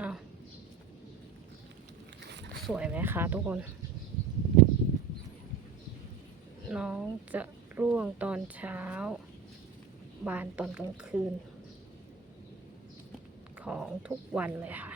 อ้าวสวยไหมคะทุกคน น้องจะร่วงตอนเช้า บานตอนกลางคืน ของทุกวันเลยค่ะ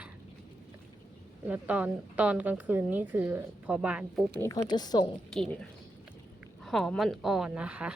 แล้วตอนตอนกลางคืนนี่คือ พอบานปุ๊บนี่เขาจะส่งกลิ่นหอมมันอ่อนนะคะ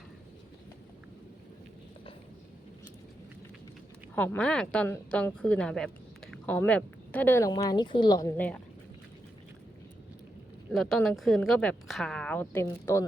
หอมมากตอนตอนกลางคืนอะแบบ หอมแบบถ้าเดินออกมานี่คือหลอนเลยอะแล้วตอนกลางคืนก็แบบขาวเต็มต้น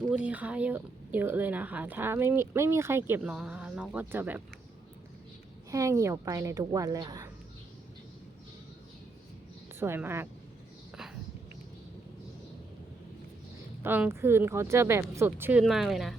ดูทีคะเยอะเยอะเลยนะคะ ถ้าไม่มีไม่มีใครเก็บน้องนะคะน้องก็จะแบบแห้งเหี่ยวไปในทุกวันเลยค่ะ สวยมาก ตอนคืนเขาจะแบบสดชื่นมากเลยนะ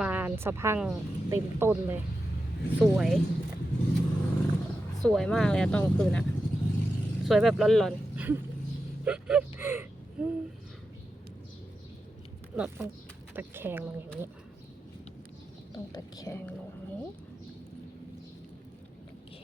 บานสะพังเต็มต้นเลย สวย สวยมากเลยอะตอนกลางคืนอะสวยแบบร้อนๆเราต้องตะแคงลงอย่างนี้ ต้องตะแคงลงนี้โอเค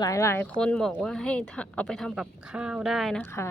หลายๆคนบอกว่าให้เอาไปทำกับข้าวได้นะคะ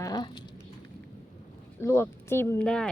ลวกจิ้มได้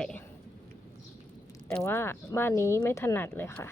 แต่ว่าบ้านนี้ไม่ถนัดเลยค่ะ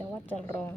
แต่ว่าจะลอง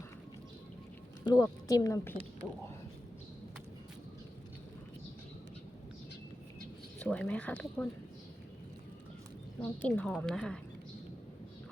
ลวกจิ้มน้ำพริกดู สวยไหมคะทุกคน น้องกลิ่นหอมนะคะ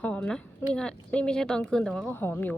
หอมนะ นี่ค่ะนี่ไม่ใช่ตอนคืนแต่ว่าก็หอมอยู่